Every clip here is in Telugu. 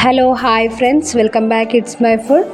Hello, hi friends, welcome back. It's my food.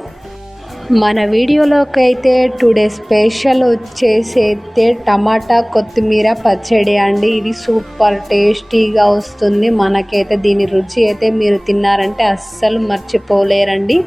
మన వీడియోలోకి అయితే టుడే స్పెషల్ వచ్చేసైతే టమాటా కొత్తిమీర పచ్చడి అండి ఇది సూపర్ టేస్టీగా వస్తుంది మనకైతే దీని రుచి అయితే మీరు తిన్నారంటే అస్సలు మర్చిపోలేరండి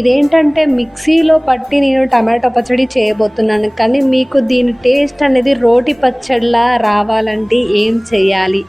ఇదేంటంటే మిక్సీలో పట్టి నేను టమాటా పచ్చడి చేయబోతున్నాను కానీ మీకు దీని టేస్ట్ అనేది రోటి పచ్చడిలా రావాలంటే ఏం చేయాలి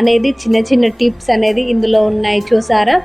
అనేది చిన్న చిన్న టిప్స్ అనేది ఇందులో ఉన్నాయి చూసారా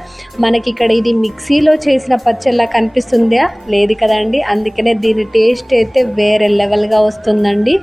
మనకి ఇక్కడ ఇది మిక్సీలో చేసిన పచ్చడిలా కనిపిస్తుందా లేదు ఉంది కదండి అందుకనే దీని టేస్ట్ అయితే వేరే లెవెల్గా వస్తుందండి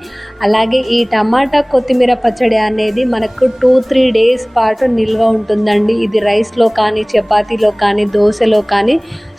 అలాగే ఈ టమాటా కొత్తిమీర పచ్చడి అనేది మనకు టూ త్రీ డేస్ పాటు నిల్వ ఉంటుందండి ఇది రైస్లో కానీ చపాతీలో కానీ దోశలో కానీ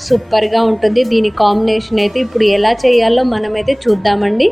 సూపర్గా ఉంటుంది దీని కాంబినేషన్ అయితే ఇప్పుడు ఎలా చేయాలో మనమైతే చూద్దామండి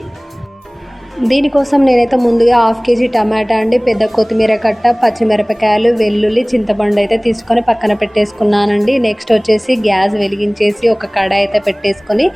దీనికోసం నేనైతే ముందుగా హాఫ్ కేజీ టమాటా అండి పెద్ద కొత్తిమీర కట్ట పచ్చిమిరపకాయలు వెల్లుల్లి చింతపండు అయితే తీసుకొని పక్కన పెట్టేసుకున్నానండి నెక్స్ట్ వచ్చేసి గ్యాస్ వెలిగించేసి ఒక కడాయి అయితే పెట్టేసుకొని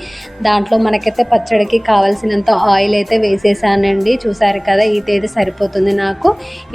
దాంట్లో మనకైతే పచ్చడికి కావాల్సినంత ఆయిల్ అయితే వేసేసానండి చూసారు కదా ఈత అయితే సరిపోతుంది నాకు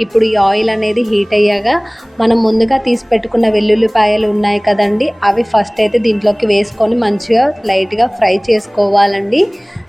ఇప్పుడు ఈ ఆయిల్ అనేది హీట్ అయ్యాగా మనం ముందుగా తీసి పెట్టుకున్న వెల్లుల్లిపాయలు ఉన్నాయి కదండి అవి ఫస్ట్ అయితే దీంట్లోకి వేసుకొని మంచిగా లైట్గా ఫ్రై చేసుకోవాలండి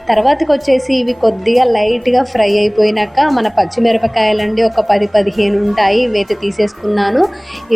తర్వాతకి వచ్చేసి ఇవి కొద్దిగా లైట్గా ఫ్రై అయిపోయినాక మన పచ్చిమిరపకాయలండి ఒక పది పదిహేను ఉంటాయి ఇవైతే తీసేసుకున్నాను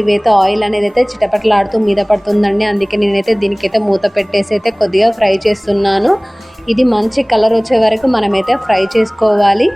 ఇవైతే ఆయిల్ అనేది అయితే చిటపట్లాడుతూ మీద పడుతుందండి అందుకే నేనైతే దీనికైతే మూత పెట్టేసి అయితే కొద్దిగా ఫ్రై చేస్తున్నాను ఇది మంచి కలర్ వచ్చే వరకు మనమైతే ఫ్రై చేసుకోవాలి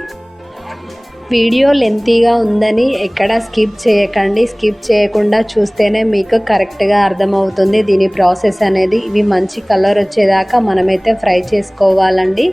వీడియో లెంతీగా ఉందని ఎక్కడ స్కిప్ చేయకండి స్కిప్ చేయకుండా చూస్తేనే మీకు కరెక్ట్గా అర్థమవుతుంది దీని ప్రాసెస్ అనేది ఇవి మంచి కలర్ వచ్చేదాకా మనమైతే ఫ్రై చేసుకోవాలండి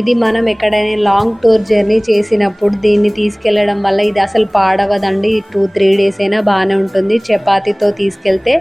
ఇది మనం ఎక్కడైనా లాంగ్ టూర్ జర్నీ చేసినప్పుడు దీన్ని తీసుకెళ్ళడం వల్ల ఇది అసలు పాడవదండి టూ త్రీ డేస్ అయినా బాగానే ఉంటుంది చపాతీతో తీసుకెళ్తే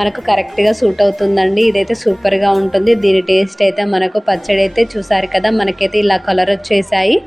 మనకు కరెక్ట్గా సూట్ అవుతుందండి ఇదైతే సూపర్గా ఉంటుంది దీని టేస్ట్ అయితే మనకు పచ్చడి అయితే చూసారు కదా మనకైతే ఇలా కలర్ వచ్చేసాయి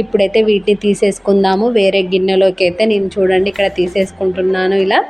ఇప్పుడైతే వీటిని తీసేసుకుందాము వేరే గిన్నెలోకి అయితే నేను చూడండి ఇక్కడ తీసేసుకుంటున్నాను ఇలా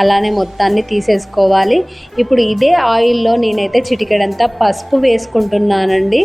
అలానే మొత్తాన్ని తీసేసుకోవాలి ఇప్పుడు ఇదే ఆయిల్లో నేనైతే చిటికెడంతా పసుపు వేసుకుంటున్నానండి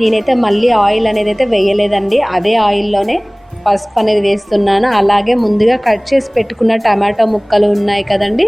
నేనైతే మళ్ళీ ఆయిల్ అనేది అయితే వేయలేదండి అదే ఆయిల్లోనే పసుపు అనేది వేస్తున్నాను అలాగే ముందుగా కట్ చేసి పెట్టుకున్న టమాటో ముక్కలు ఉన్నాయి కదండి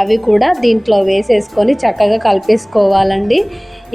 అవి కూడా దీంట్లో వేసేసుకొని చక్కగా కలిపేసుకోవాలండి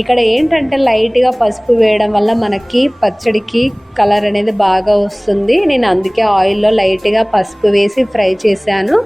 ఇక్కడ ఏంటంటే లైట్గా పసుపు వేయడం వల్ల మనకి పచ్చడికి కలర్ అనేది బాగా వస్తుంది నేను అందుకే ఆయిల్లో లైట్గా పసుపు వేసి ఫ్రై చేశాను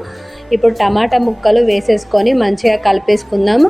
ఇప్పుడు టమాటా ముక్కలు వేసేసుకొని మంచిగా కలిపేసుకుందాము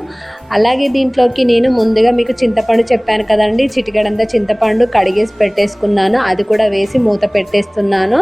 అలాగే దీంట్లోకి నేను ముందుగా మీకు చింతపండు చెప్పాను కదండి చిటికడంతా చింతపండు కడిగేసి పెట్టేసుకున్నాను అది కూడా వేసి మూత పెట్టేస్తున్నాను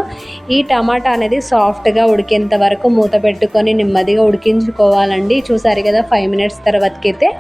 ఈ టమాటా అనేది సాఫ్ట్గా ఉడికేంత వరకు మూత పెట్టుకొని నెమ్మదిగా ఉడికించుకోవాలండి చూసారు కదా ఫైవ్ మినిట్స్ తర్వాతకైతే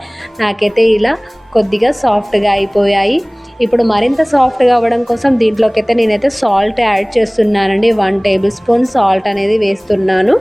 నాకైతే ఇలా కొద్దిగా సాఫ్ట్గా అయిపోయాయి ఇప్పుడు మరింత సాఫ్ట్గా అవ్వడం కోసం దీంట్లోకైతే నేనైతే సాల్ట్ యాడ్ చేస్తున్నానండి వన్ టేబుల్ స్పూన్ సాల్ట్ అనేది వేస్తున్నాను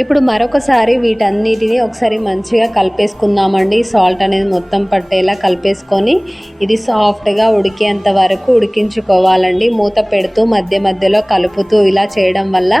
ఇప్పుడు మరొకసారి వీటన్నిటిని ఒకసారి మంచిగా కలిపేసుకుందామండి సాల్ట్ అనేది మొత్తం పట్టేలా కలిపేసుకొని ఇది సాఫ్ట్గా ఉడికేంత వరకు ఉడికించుకోవాలండి మూత పెడుతూ మధ్య మధ్యలో కలుపుతూ ఇలా చేయడం వల్ల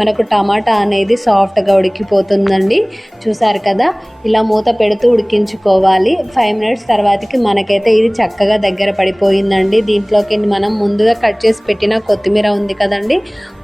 మనకు టమాటా అనేది సాఫ్ట్గా ఉడికిపోతుందండి చూసారు కదా ఇలా మూత పెడుతూ ఉడికించుకోవాలి ఫైవ్ మినిట్స్ తర్వాతకి మనకైతే ఇది చక్కగా దగ్గర పడిపోయిందండి దీంట్లోకి మనం ముందుగా కట్ చేసి పెట్టిన కొత్తిమీర ఉంది కదండి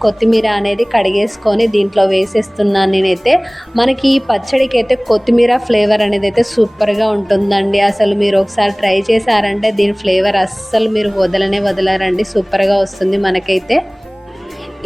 కొత్తిమీర అనేది కడిగేసుకొని దీంట్లో వేసేస్తున్నాను నేనైతే మనకి ఈ పచ్చడికి అయితే కొత్తిమీర ఫ్లేవర్ అనేది అయితే సూపర్గా ఉంటుందండి అసలు మీరు ఒకసారి ట్రై చేశారంటే దీని ఫ్లేవర్ అస్సలు మీరు వదలనే వదలరండి సూపర్గా వస్తుంది మనకైతే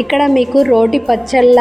ఇక్కడ మీకు రోటి పచ్చళ్ళ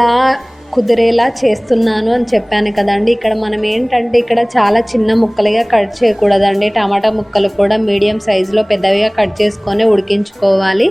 కుదిరేలా చేస్తున్నాను అని చెప్పాను కదండి ఇక్కడ మనం ఏంటంటే ఇక్కడ చాలా చిన్న ముక్కలుగా కట్ చేయకూడదండి టమాటా ముక్కలు కూడా మీడియం సైజులో పెద్దవిగా కట్ చేసుకొని ఉడికించుకోవాలి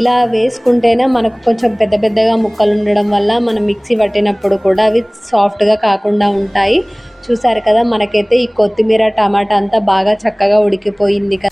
ఇలా వేసుకుంటేనే మనకు కొంచెం పెద్ద పెద్దగా ముక్కలు ఉండడం వల్ల మనం మిక్సీ పట్టినప్పుడు కూడా అవి సాఫ్ట్గా కాకుండా ఉంటాయి చూసారు కదా మనకైతే ఈ కొత్తిమీర టమాటా అంతా బాగా చక్కగా ఉడికిపోయింది కదా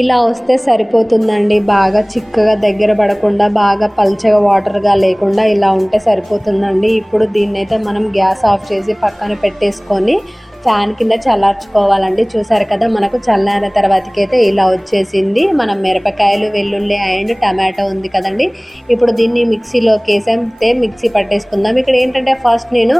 ఇలా వస్తే సరిపోతుందండి బాగా చిక్కగా దగ్గర పడకుండా బాగా పల్చగా వాటర్గా లేకుండా ఇలా ఉంటే సరిపోతుందండి ఇప్పుడు దీన్నైతే మనం గ్యాస్ ఆఫ్ చేసి పక్కన పెట్టేసుకొని ఫ్యాన్ కింద చల్లార్చుకోవాలండి చూసారు కదా మనకు చల్లారిన తర్వాతకైతే ఇలా వచ్చేసింది మనం మిరపకాయలు వెల్లుల్లి అండ్ టమాటో ఉంది కదండి ఇప్పుడు దీన్ని మిక్సీలోకి వేసేస్తే మిక్సీ పట్టేసుకుందాం ఇక్కడ ఏంటంటే ఫస్ట్ నేను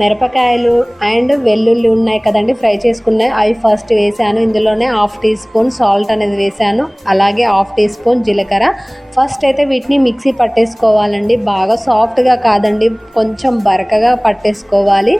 మిరపకాయలు అండ్ వెల్లుల్లి ఉన్నాయి కదండి ఫ్రై చేసుకున్నాయి అవి ఫస్ట్ వేసాను ఇందులోనే హాఫ్ టీ స్పూన్ సాల్ట్ అనేది వేసాను అలాగే హాఫ్ టీ స్పూన్ జీలకర్ర ఫస్ట్ అయితే వీటిని మిక్సీ పట్టేసుకోవాలండి బాగా సాఫ్ట్గా కాదండి కొంచెం బరకగా పట్టేసుకోవాలి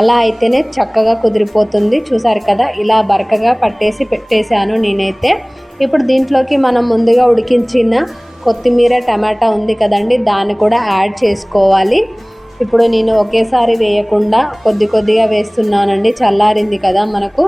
అలా అయితేనే చక్కగా కుదిరిపోతుంది చూసారు కదా ఇలా బరకగా పట్టేసి పెట్టేశాను నేనైతే ఇప్పుడు దీంట్లోకి మనం ముందుగా ఉడికించిన కొత్తిమీర టమాటా ఉంది కదండి దాన్ని కూడా యాడ్ చేసుకోవాలి ఇప్పుడు నేను ఒకేసారి వేయకుండా కొద్ది కొద్దిగా వేస్తున్నానండి చల్లారింది కదా మనకు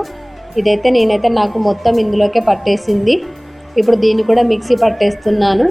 ఇదైతే నేనైతే నాకు మొత్తం ఇందులోకే పట్టేసింది ఇప్పుడు దీన్ని కూడా మిక్సీ పట్టేస్తున్నాను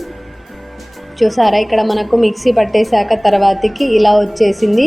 చూసారా ఇక్కడ మనకు మిక్సీ పట్టేశాక తర్వాతకి ఇలా వచ్చేసింది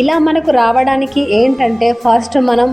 ఇలా మనకు రావడానికి ఏంటంటే ఫస్ట్ మనం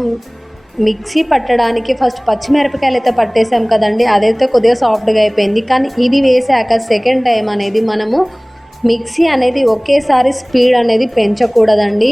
మిక్సీ పట్టడానికి ఫస్ట్ పచ్చిమిరపకాయలు అయితే పట్టేసాం కదండి అదైతే కొద్దిగా సాఫ్ట్గా అయిపోయింది కానీ ఇది వేసాక సెకండ్ టైం అనేది మనము మిక్సీ అనేది ఒకేసారి స్పీడ్ అనేది పెంచకూడదండి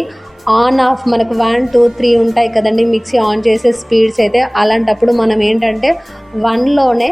ఆన్ ఆఫ్ మనకు వన్ టూ త్రీ ఉంటాయి కదండి మిక్సీ ఆన్ చేసే స్పీడ్స్ అయితే అలాంటప్పుడు మనం ఏంటంటే వన్లోనే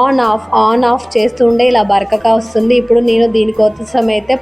ఆన్ ఆఫ్ ఆన్ ఆఫ్ చేస్తుండే ఇలా బరకగా వస్తుంది ఇప్పుడు నేను దీనికోసం అయితే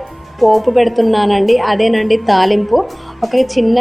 పోపు పెడుతున్నానండి అదేనండి తాలింపు ఒక చిన్న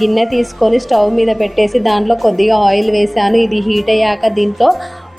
గిన్నె తీసుకొని స్టవ్ మీద పెట్టేసి దాంట్లో కొద్దిగా ఆయిల్ వేసాను ఇది హీట్ అయ్యాక దీంట్లో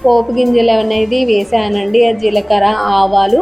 పోపు గింజలు అనేది వేసానండి జీలకర్ర ఆవాలు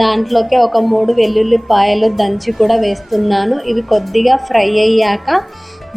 దాంట్లోకి ఒక మూడు వెల్లుల్లిపాయలు దంచి కూడా వేస్తున్నాను ఇవి కొద్దిగా ఫ్రై అయ్యాక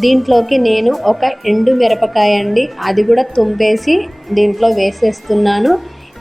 దీంట్లోకి నేను ఒక ఎండు మిరపకాయ అండి అది కూడా తుంపేసి దీంట్లో వేసేస్తున్నాను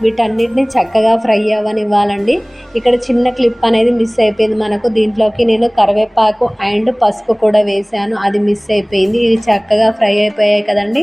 వీటన్నిటిని చక్కగా ఫ్రై అవ్వనివ్వాలండి ఇక్కడ చిన్న క్లిప్ అనేది మిస్ అయిపోయింది మనకు దీంట్లోకి నేను కరివేపాకు అండ్ పసుపు కూడా వేసాను అది మిస్ అయిపోయింది ఇది చక్కగా ఫ్రై అయిపోయాయి కదండి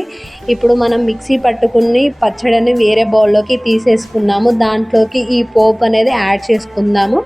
ఇప్పుడు మనం మిక్సీ పట్టుకుని పచ్చడిని వేరే బౌల్లోకి తీసేసుకున్నాము దాంట్లోకి ఈ పోపు అనేది యాడ్ చేసుకుందాము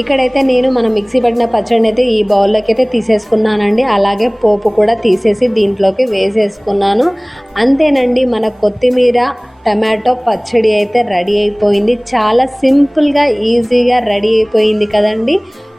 ఇక్కడైతే నేను మన మిక్సీ పట్టిన పచ్చడిని అయితే ఈ బౌల్లోకి అయితే తీసేసుకున్నానండి అలాగే పోపు కూడా తీసేసి దీంట్లోకి వేసేసుకున్నాను అంతేనండి మన కొత్తిమీర టమాటో పచ్చడి అయితే రెడీ అయిపోయింది చాలా సింపుల్గా ఈజీగా రెడీ అయిపోయింది కదండి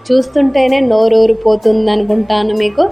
చూస్తుంటేనే నోరూరిపోతుంది అనుకుంటాను మీకు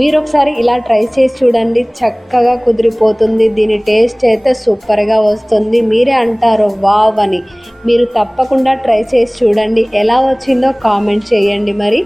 మీరు ఒకసారి ఇలా ట్రై చేసి చూడండి చక్కగా కుదిరిపోతుంది దీని టేస్ట్ అయితే సూపర్గా వస్తుంది మీరే అంటారు వావ్ అని మీరు తప్పకుండా ట్రై చేసి చూడండి ఎలా వచ్చిందో కామెంట్ చేయండి మరి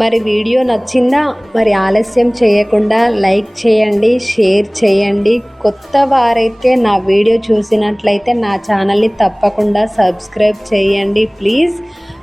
మరి వీడియో నచ్చిందా మరి ఆలస్యం చేయకుండా లైక్ చేయండి షేర్ చేయండి కొత్త వారైతే నా వీడియో చూసినట్లయితే నా ఛానల్ని తప్పకుండా సబ్స్క్రైబ్ చేయండి ప్లీజ్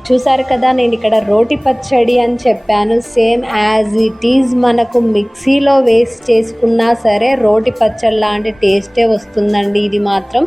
చూసారు కదా నేను ఇక్కడ రోటి పచ్చడి అని చెప్పాను సేమ్ యాజ్ ఇట్ ఈజ్ మనకు మిక్సీలో వేసి చేసుకున్నా సరే రోటి పచ్చడి లాంటి టేస్టే వస్తుందండి ఇది మాత్రం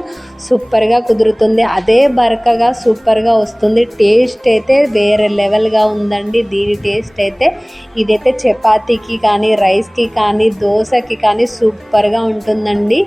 సూపర్గా కుదురుతుంది అదే బరకగా సూపర్గా వస్తుంది టేస్ట్ అయితే వేరే లెవెల్గా ఉందండి దీని టేస్ట్ అయితే ఇదైతే చపాతీకి కానీ రైస్కి కానీ దోశకి కానీ సూపర్గా ఉంటుందండి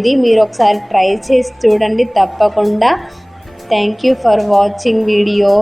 ఇది మీరు ఒకసారి ట్రై చేసి చూడండి తప్పకుండా thank you for watching video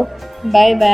Bye bye.